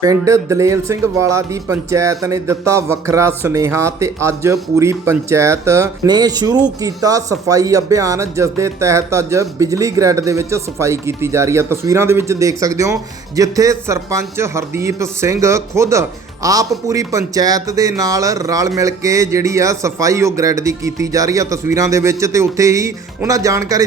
ਪਿੰਡ ਦਲੇਲ ਸਿੰਘ ਵਾਲਾ ਦੀ ਪੰਚਾਇਤ ਨੇ ਦਿੱਤਾ ਵੱਖਰਾ ਸੁਨੇਹਾ ਤੇ ਅੱਜ ਪੂਰੀ ਪੰਚਾਇਤ ਨੇ ਸ਼ੁਰੂ ਕੀਤਾ ਸਫ਼ਾਈ ਅਭਿਆਨ, ਜਿਸ ਦੇ ਤਹਿਤ ਅੱਜ ਬਿਜਲੀ ਗ੍ਰਿਡ ਦੇ ਵਿੱਚ ਸਫ਼ਾਈ ਕੀਤੀ ਜਾ ਰਹੀ ਹੈ। ਤਸਵੀਰਾਂ ਦੇ ਵਿੱਚ ਦੇਖ ਸਕਦੇ ਹੋ ਜਿੱਥੇ ਸਰਪੰਚ ਹਰਦੀਪ ਸਿੰਘ ਖੁਦ ਆਪ ਪੂਰੀ ਪੰਚਾਇਤ ਦੇ ਨਾਲ ਰਲ ਮਿਲ ਕੇ ਜਿਹੜੀ ਆ ਸਫ਼ਾਈ ਉਹ ਗ੍ਰਿਡ ਦੀ ਕੀਤੀ ਜਾ ਰਹੀ ਆ ਤਸਵੀਰਾਂ ਦੇ ਵਿੱਚ ਤੇ ਉੱਥੇ ਹੀ ਉਹਨਾਂ ਜਾਣਕਾਰੀ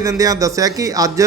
ਦਿੰਦਿਆਂ ਦੱਸਿਆ ਕਿ ਅੱਜ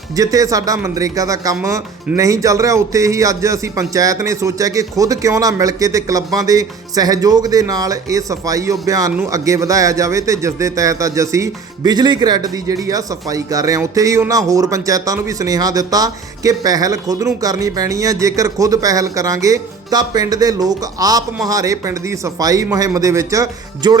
ਜਿੱਥੇ ਸਾਡਾ ਮਨਰੇਗਾ ਦਾ ਕੰਮ ਨਹੀਂ ਚੱਲ ਰਿਹਾ, ਉੱਥੇ ਹੀ ਅੱਜ ਅਸੀਂ ਪੰਚਾਇਤ ਨੇ ਸੋਚਿਆ ਕਿ ਖੁਦ ਕਿਉਂ ਨਾ ਮਿਲ ਕੇ ਤੇ ਕਲੱਬਾਂ ਦੇ ਸਹਿਯੋਗ ਦੇ ਨਾਲ ਇਹ ਸਫ਼ਾਈ ਅਭਿਆਨ ਨੂੰ ਅੱਗੇ ਵਧਾਇਆ ਜਾਵੇ ਤੇ ਜਿਸ ਦੇ ਤਹਿਤ ਅੱਜ ਅਸੀਂ ਬਿਜਲੀ ਗ੍ਰਿਡ ਦੀ ਜਿਹੜੀ ਆ ਸਫ਼ਾਈ ਕਰ ਰਹੇ ਹਾਂ। ਉੱਥੇ ਹੀ ਉਹਨਾਂ ਹੋਰ ਪੰਚਾਇਤਾਂ ਨੂੰ ਵੀ ਸੁਨੇਹਾ ਦਿੱਤਾ ਕਿ ਪਹਿਲ ਖੁਦ ਨੂੰ ਕਰਨੀ ਪੈਣੀ ਹੈ, ਜੇਕਰ ਖੁਦ ਪਹਿਲ ਕਰਾਂਗੇ ਤਾਂ ਪਿੰਡ ਦੇ ਲੋਕ ਆਪ ਮਹਾਰੇ ਪਿੰਡ ਦੀ ਸਫ਼ਾਈ ਮੁਹਿੰਮ ਦੇ ਵਿੱਚ ਜੁੜ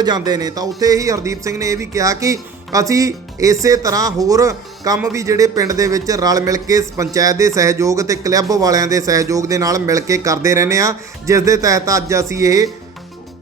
ਜਾਂਦੇ ਨੇ। ਤਾਂ ਉੱਥੇ ਹੀ ਹਰਦੀਪ ਸਿੰਘ ਨੇ ਇਹ ਵੀ ਕਿਹਾ ਕਿ ਅਸੀਂ ਇਸੇ ਤਰ੍ਹਾਂ ਹੋਰ ਕੰਮ ਵੀ ਜਿਹੜੇ ਪਿੰਡ ਦੇ ਵਿੱਚ ਰਲ ਮਿਲ ਕੇ ਪੰਚਾਇਤ ਦੇ ਸਹਿਯੋਗ ਤੇ ਕਲੱਬ ਵਾਲਿਆਂ ਦੇ ਸਹਿਯੋਗ ਦੇ ਨਾਲ ਮਿਲ ਕੇ ਕਰਦੇ ਰਹਿੰਦੇ ਆ ਜਿਸ ਦੇ ਤਹਿਤ ਅੱਜ ਅਸੀਂ ਇਹ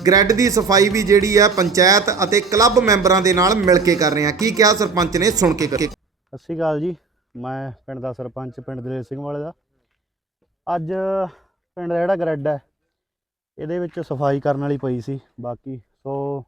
ਗ੍ਰੈਡ ਦੀ ਸਫ਼ਾਈ ਵੀ ਜਿਹੜੀ ਆ ਪੰਚਾਇਤ ਅਤੇ ਕਲੱਬ ਮੈਂਬਰਾਂ ਦੇ ਨਾਲ ਮਿਲ ਕੇ ਕਰ ਰਹੇ ਆ ਕੀ ਕਿਹਾ ਸਰਪੰਚ ਨੇ? ਸੁਣ ਕੇ ਸਤਿ ਸ਼੍ਰੀ ਅਕਾਲ ਜੀ। ਮੈਂ ਪਿੰਡ ਦਾ ਸਰਪੰਚ, ਪਿੰਡ ਦਲੇਰ ਸਿੰਘ ਵਾਲੇ ਦਾ। ਅੱਜ ਪਿੰਡ ਦਾ ਜਿਹੜਾ ਗ੍ਰਿਡ ਹੈ, ਇਹਦੇ ਵਿੱਚ ਸਫ਼ਾਈ ਕਰਨ ਵਾਲੀ ਪਈ ਸੀ, ਬਾਕੀ ਸੋ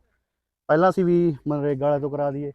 ਪਹਿਲਾਂ ਸੀ ਵੀ ਮਨਰੇਗਾ ਵਾਲੇ ਤੋਂ ਕਰਾ ਦਈਏ,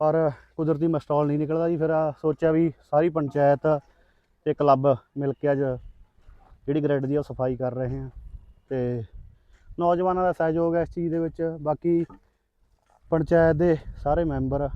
ਪਰ ਕੁਦਰਤੀ ਮਸਟਾਲ ਨਹੀਂ ਨਿਕਲਦਾ ਜੀ, ਫਿਰ ਸੋਚਿਆ ਵੀ ਸਾਰੀ ਪੰਚਾਇਤ ਤੇ ਕਲੱਬ ਮਿਲ ਕੇ ਅੱਜ ਜਿਹੜੀ ਗ੍ਰਿਡ ਦੀ ਆ ਉਹ ਸਫ਼ਾਈ ਕਰ ਰਹੇ ਹਾਂ ਤੇ ਨੌਜਵਾਨਾਂ ਦਾ ਸਹਿਯੋਗ ਹੈ ਇਸ ਚੀਜ਼ ਦੇ ਵਿੱਚ, ਬਾਕੀ ਪੰਚਾਇਤ ਦੇ ਸਾਰੇ ਮੈਂਬਰ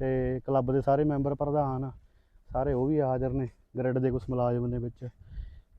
ਤੇ ਕਲੱਬ ਦੇ ਸਾਰੇ ਮੈਂਬਰ ਪ੍ਰਧਾਨ, ਸਾਰੇ ਉਹ ਵੀ ਹਾਜ਼ਰ ਨੇ ਗ੍ਰਿਡ ਦੇ ਕੁਝ ਮੁਲਾਜ਼ਮ ਦੇ ਵਿੱਚ।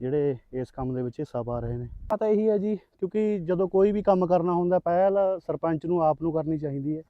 ਜਿਹੜੇ ਇਸ ਕੰਮ ਦੇ ਵਿੱਚ ਹਿੱਸਾ ਪਾ ਰਹੇ ਨੇ। ਪਤਾ ਇਹੀ ਹੈ ਜੀ, ਕਿਉਂਕਿ ਜਦੋਂ ਕੋਈ ਵੀ ਕੰਮ ਕਰਨਾ ਹੁੰਦਾ, ਪਹਿਲ ਸਰਪੰਚ ਨੂੰ ਆਪ ਨੂੰ ਕਰਨੀ ਚਾਹੀਦੀ ਹੈ।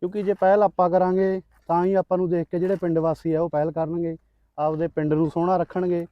ਕਿਉਂਕਿ ਜੇ ਪਹਿਲ ਆਪਾਂ ਕਰਾਂਗੇ, ਤਾਂ ਹੀ ਆਪਾਂ ਨੂੰ ਦੇਖ ਕੇ ਜਿਹੜੇ ਪਿੰਡ ਵਾਸੀ ਆ, ਉਹ ਪਹਿਲ ਕਰਨਗੇ। ਆਪਦੇ ਪਿੰਡ ਨੂੰ ਸੋਹਣਾ ਰੱਖਣਗੇ,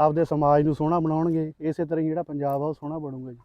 ਆਪਦੇ ਸਮਾਜ ਨੂੰ ਸੋਹਣਾ ਬਣਾਉਣਗੇ। ਇਸੇ ਤਰ੍ਹਾਂ ਹੀ ਜਿਹੜਾ ਪੰਜਾਬ ਆ, ਉਹ ਸੋਹਣਾ ਬਣੂਗਾ ਜੀ।